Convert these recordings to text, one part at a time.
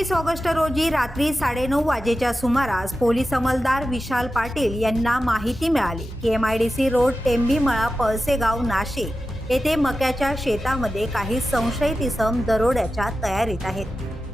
एकवीस ऑगस्ट रोजी रात्री साडेनऊ वाजेच्या सुमारास पोलीस अंमलदार विशाल पाटील यांना माहिती मिळाली. की M I D C road Tembimala Palsegaon Nashik येथे मक्याच्या शेतामध्ये काही संशयित इसम दरोड्याच्या तयारीत आहेत.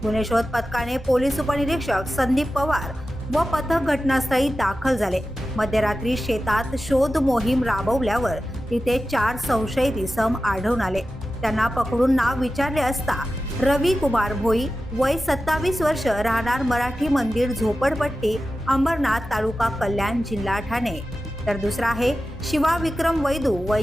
गुन्हे शोध पथकाने पोलीस उपनिरीक्षक संदीप पवार व पथक घटनास्थळी दाखल झाले. मध्यरात्री शेतात शोध मोहीम राबवल्यावर तिथे चार संशयित इसम आढळून आले. त्यांना पकडून नाव विचारले असता रवी कुमार भोई वय सत्तावीस वर्ष राहणार मराठी मंदिर झोपडपट्टी अंबरनाथ तालुका कल्याण जिल्हा ठाणे. तर दुसरा आहे शिवा विक्रम वैदू वय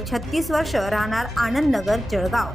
छत्तीस वर्ष राहणार आनंदनगर जळगाव.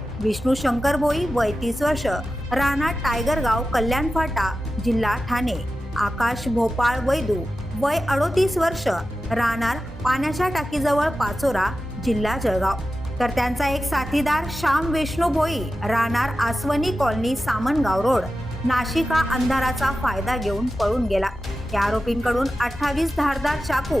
विष्णू शंकर भोई वय तीस वर्ष राहणार टायगरगाव कल्याण फाटा जिल्हा ठाणे. आकाश भोपाळ वैदू वय अडोतीस वर्ष राहणार पाण्याच्या टाकीजवळ पाचोरा जिल्हा जळगाव. तर त्यांचा एक साथीदार श्याम विष्णू भोई राहणार आसवनी कॉलनी सामनगाव रोड. नाशिक हा अंधाराचा फायदा घेऊन पळून गेला. या आरोपींकडून अठ्ठावीस धारदार चाकू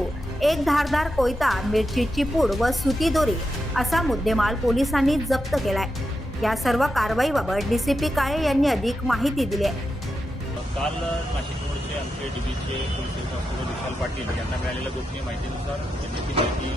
एक धारदार कोयता मिरचीची पूड व सुती दोरी असा मुद्देमाल पोलिसांनी जप्त केलाय. या सर्व कारवाईबाबत डीसीपी काळे यांनी अधिक माहिती दिली आहे. काल नाशिक रोडचे आमचे डीबीचे पोलीस विशाल पाटील यांना मिळालेल्या गोपनीय माहितीनुसार त्यांनी ती माहिती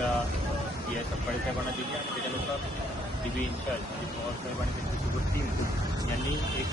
आमच्या पी आय साहेबांना दिली आणि त्याच्यानुसार डीबी इन्चार्ज म्हणजे पवार साहेब आणि त्यांच्यासोबत टीम यांनी एक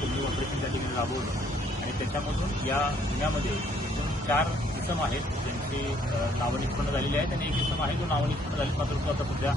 कुंभी ऑपरेशन त्या ठिकाणी राबवलं आणि त्याच्यामधून या गुन्ह्यामध्ये एकूण चार इसम आहेत ज्यांची अ, नावं निष्पन्न झालेली आहेत आणि एक इसम आहे जो नावं निष्पन्न झाली मात्र तो आता सध्या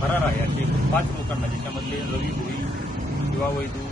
फरार आहे. असे एकूण पाच लोकांना ज्याच्यामधले रवी भोई शिवा वैदू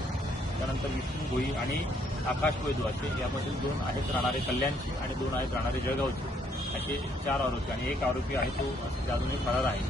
त्यानंतर विष्णू भोई आणि आकाश वैदू असे यामधील दोन आहेत राहणारे कल्याणचे आणि दोन आहेत राहणारे जळगावचे. असे चार आरोपी आणि एक आरोपी आहे तो अजूनही फरार आहे.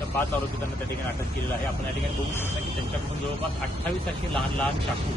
तर पाच आरोपी त्यांना त्या ठिकाणी अटक केलेला आहे. आपण या ठिकाणी बघू शकता की त्यांच्याकडून जवळपास अठ्ठावीस असे लहान लहान चाकू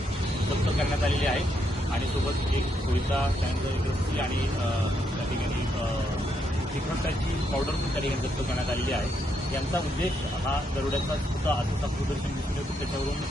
जप्त करण्यात आलेले आहेत आणि सोबत एक कोयता त्यानंतर एक रस्सी आणि त्या ठिकाणी तिखटाची पावडर पण त्या ठिकाणी जप्त करण्यात आलेली आहे. यांचा उद्देश हा दरोड्याचा सुद्धा आता प्रदर्शन दिसून येतो त्याच्यावरून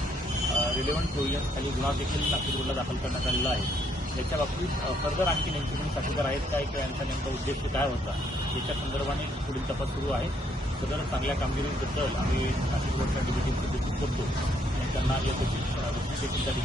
रिलेव्हंट प्रोव्हिजन खाली गुन्हा देखील नागपूरला दाखल करण्यात आलेला आहे. याच्या बाबतीत फर्दर आणखी नेमके कोणी साथीदार आहेत काय किंवा यांचा नेमका उद्देश काय होता याच्या संदर्भाने पुढील तपास सुरू आहे. सदर चांगल्या कामगिरीबद्दल आम्ही नाशिक वर्षा डिबिटीचं देखील करतो. आणि त्यांना देखील त्या ठिकाणी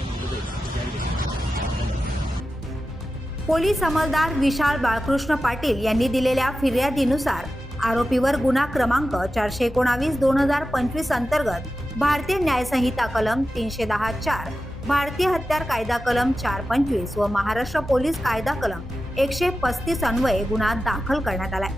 पोलीस अंमलदार विशाल बाळकृष्ण पाटील यांनी दिलेल्या फिर्यादीनुसार आरोपीवर गुन्हा क्रमांक चारशे एकोणावीस दोन हजार पंचवीस अंतर्गत भारतीय न्यायसंहिता कलम तीनशे दहा चार भारतीय हत्यार कायदा कलम चार पंचवीस व महाराष्ट्र पोलीस कायदा कलम एकशे पस्तीस अन्वये गुन्हा दाखल करण्यात आलाय.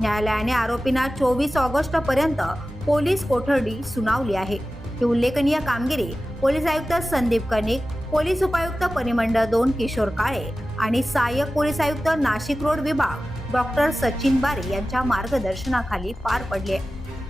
न्यायालयाने आरोपींना चोवीस ऑगस्ट पर्यंत पोलीस कोठडी सुनावली आहे. ही उल्लेखनीय कामगिरी पोलीस आयुक्त संदीप कर्णिक पोलीस उपायुक्त परिमंडळ दोन किशोर काळे आणि सहाय्यक पोलीस आयुक्त नाशिक रोड विभाग डॉक्टर सचिन बारे यांच्या मार्गदर्शनाखाली पार पडले.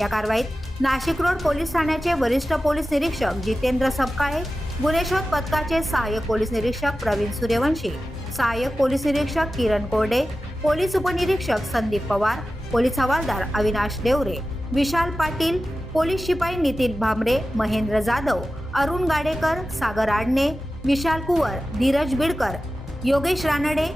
या कारवाईत नाशिक रोड पोलीस ठाण्याचे वरिष्ठ पोलीस निरीक्षक जितेंद्र सपकाळे गुन्हे शोध पथकाचे सहाय्यक पोलीस निरीक्षक प्रवीण सूर्यवंशी सहाय्यक पोलीस निरीक्षक किरण कोरडे पोलीस उपनिरीक्षक संदीप पवार पोलीस हवालदार अविनाश देवरे विशाल पाटील पोलीस शिपाई नितीन भांबरे महेंद्र जाधव अरुण गाडेकर सागर आडणे विशाल कुवर धीरज बिडकर योगेश रानडे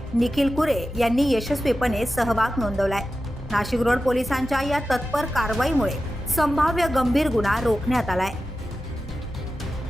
निखिल कुरे यांनी यशस्वीपणे सहभाग नोंदवलाय. नाशिक रोड पोलिसांच्या या तत्पर कारवाईमुळे संभाव्य गंभीर गुन्हा रोखण्यात आलाय.